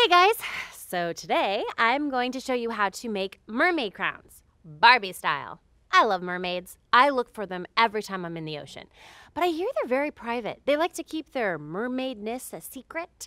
Hey guys! So today I'm going to show you how to make mermaid crowns, Barbie style. I love mermaids. I look for them every time I'm in the ocean. But I hear they're very private. They like to keep their mermaidness a secret.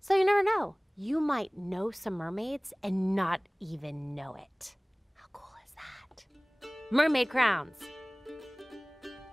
So you never know. You might know some mermaids and not even know it. How cool is that? Mermaid crowns.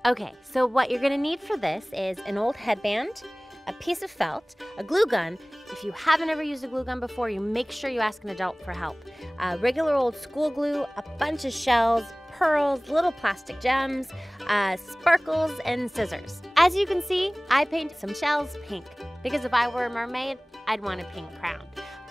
Okay, so what you're gonna need for this is an old headband, a piece of felt, a glue gun. If you haven't ever used a glue gun before, you make sure you ask an adult for help. Uh, regular old school glue, a bunch of shells, pearls, little plastic gems, uh, sparkles, and scissors. As you can see, I painted some shells pink because if I were a mermaid, I'd want a pink crown.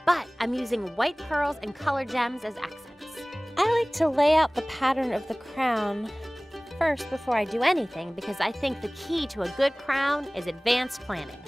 But I'm using white pearls and colored gems as accents. I like to lay out the pattern of the crown first before I do anything because I think the key to a good crown is advanced planning.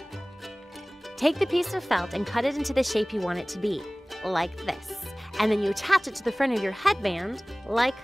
Take the piece of felt and cut it into the shape you want it to be, like this. And then you attach it to the front of your headband, like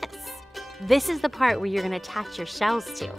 this. This is the part where you're gonna attach your shells to.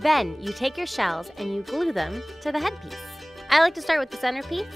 Then you take your shells and you glue them to the headpiece. I like to start with the centerpiece.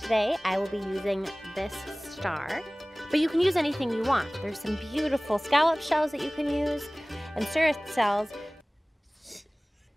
Today I will be using this star, but you can use anything you want. There's some beautiful scallop shells that you can use and Sarah sells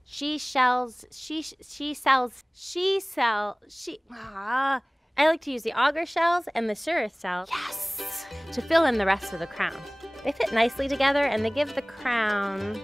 she shells she she sells she sell she ah, I like to use the auger shells and the cerith shells yes to fill in the rest of the crown. They fit nicely together and they give the crown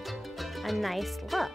a nice look.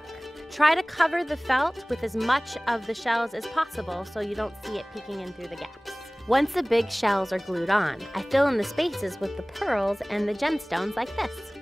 Try to cover the felt with as much of the shells as possible so you don't see it peeking in through the gaps. Once the big shells are glued on, I fill in the spaces with the pearls and the gemstones like this.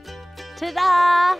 Ta-da!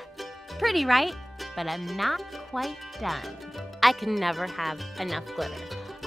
Pretty, right? But I'm not quite done. I can never have enough glitter.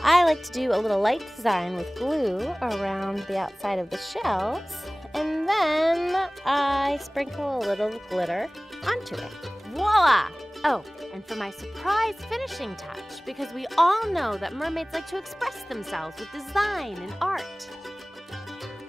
I like to do a little light design with glue around the outside of the shells, and then I sprinkle a little glitter onto it. Voila! Oh, and for my surprise finishing touch, because we all know that mermaids like to express themselves with design and art.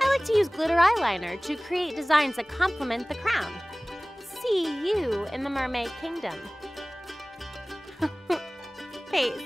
I like to use glitter eyeliner to create designs that complement the crown see you in the Mermaid Kingdom. Peace.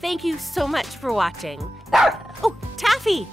Thank you so much for watching. Oh, Taffy!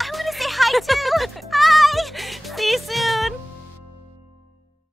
I want to say hi too! hi! See you soon!